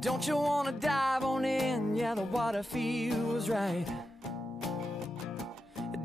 Don't you wanna dive on in? Yeah, the water feels right.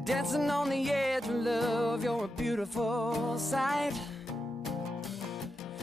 Dancing on the edge of love, you're a beautiful sight.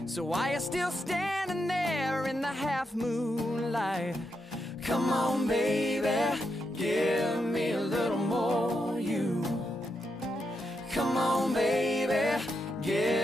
So why you still standing there in the half moonlight? Come on, baby, give me a little more you. Come on, baby, give.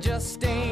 just ain't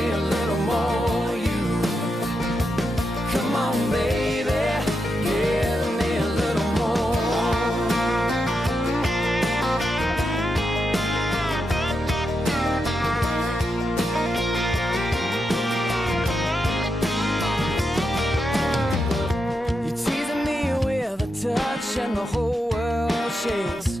and the whole world shakes.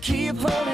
Keep holding.